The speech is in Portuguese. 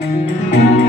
Música